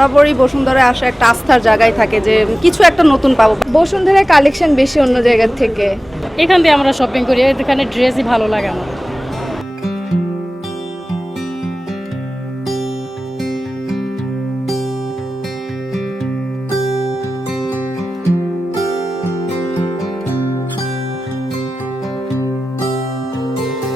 বরাবরই বসুন্ধরায় আসা একটা আস্থার জায়গায় থাকে যে কিছু একটা নতুন পাবো। বসুন্ধরা কালেকশন বেশি অন্য জায়গার থেকে। এখান দিয়ে আমরা শপিং করি এখানে ড্রেসই ভালো লাগে আমার।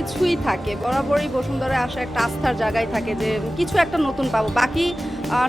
কিছুই থাকে। বরাবরই বসুন্ধরায় আসা একটা আস্থার জায়গায় থাকে যে কিছু একটা নতুন পাবো। বাকি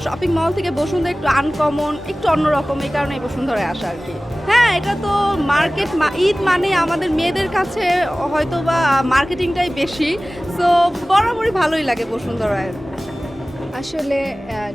শপিং মল থেকে বসুন্ধরা একটু আনকমন একটু অন্যরকম এই কারণে বসুন্ধরায় আসা আর কি। হ্যাঁ এটা তো মার্কেট ঈদ মানে আমাদের মেয়েদের কাছে হয়তো বা মার্কেটিংটাই বেশি। সো বরাবরই ভালোই লাগে বসুন্ধরায়। আসলে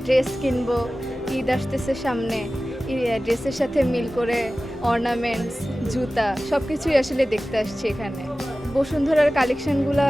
ড্রেস কিনবো, ঈদ আসতেছে সামনে ড্রেসের সাথে মিল করে অর্নামেন্টস জুতা সব কিছুই আসলে দেখতে আসছি এখানে। বসুন্ধরার কালেকশনগুলো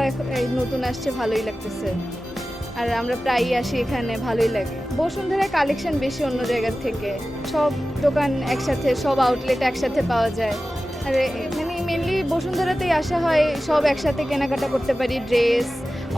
নতুন আসছে, ভালোই লাগতেছে। আর আমরা প্রায়ই আসি এখানে, ভালোই লাগে। বসুন্ধরার কালেকশন বেশি অন্য জায়গার থেকে। সব দোকান একসাথে, সব আউটলেট একসাথে পাওয়া যায়। আর মানে মেনলি বসুন্ধরাতেই আসা হয়, সব একসাথে কেনাকাটা করতে পারি। ড্রেস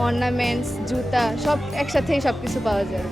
অর্নামেন্টস জুতা, সব একসাথেই সব কিছু পাওয়া যায়।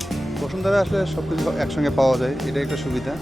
বসুন্ধরা আসলে সব কিছু একসঙ্গে পাওয়া যায় এটা একটা সুবিধা।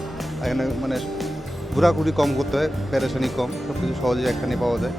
এখানে মানে ঘোরাঘুরি কম করতে হয় প্যারেশানি কম সব কিছু সহজেই একখানে পাওয়া যায়।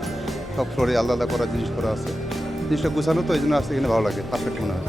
সব ফ্লোরে আলাদা আলাদা করা জিনিস করা আছে। জিনিসটা গুছানো তো এই জন্য আসতে এখানে ভালো লাগে পারফেক্ট মনে হয়।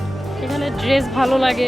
এখানে ড্রেস ভালো লাগে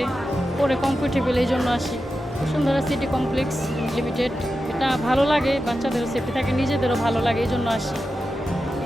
পরে কমফোর্টেবল এই জন্য আসি। বসুন্ধরা সিটি কমপ্লেক্স লিমিটেড এটা ভালো লাগে বাচ্চাদেরও সেফটি থাকে নিজেদেরও ভালো লাগে এই জন্য আসি।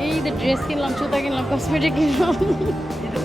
এই যে ড্রেস কিনলাম জুতা কিনলাম কসমেটিক কিনলাম।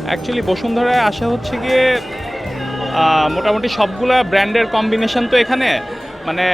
অ্যাকচুয়ালি বসুন্ধরায় আসা হচ্ছে গিয়ে মোটামুটি সবগুলা ব্র্যান্ডের কম্বিনেশন তো এখানে মানে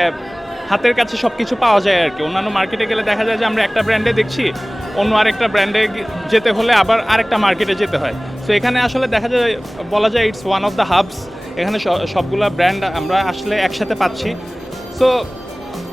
হাতের কাছে সব কিছু পাওয়া যায় আর কি। অন্যান্য মার্কেটে গেলে দেখা যায় যে আমরা একটা ব্র্যান্ডে দেখছি অন্য আরেকটা ব্র্যান্ডে যেতে হলে আবার আরেকটা মার্কেটে যেতে হয়। সো এখানে আসলে দেখা যায়, বলা যায় it's one of the hubs এখানে সবগুলা ব্র্যান্ড আমরা আসলে একসাথে পাচ্ছি। So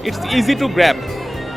it's easy to grab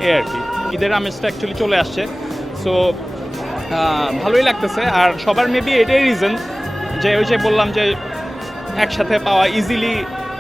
a আর কি। ঈদের আমেজটা অ্যাকচুয়ালি চলে আসছে। সো ভালোই লাগতেছে। আর সবার মেবি এটাই রিজন যে ওই যে বললাম যে একসাথে পাওয়া ইজিলি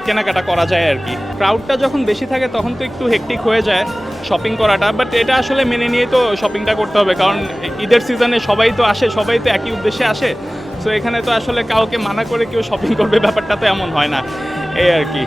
কেনাকাটা করা যায় আর কি। ক্রাউডটা যখন বেশি থাকে, তখন তো একটু হেকটিক হয়ে যায় শপিং করাটা। বাট এটা আসলে মেনে নিয়ে তো শপিংটা করতে হবে। কারণ ঈদের সিজনে সবাই তো আসে, সবাই তো একই উদ্দেশ্যে আসে। তো এখানে তো আসলে কাউকে মানা করে কেউ শপিং করবে, ব্যাপারটা তো এমন হয় না। এই আর কি।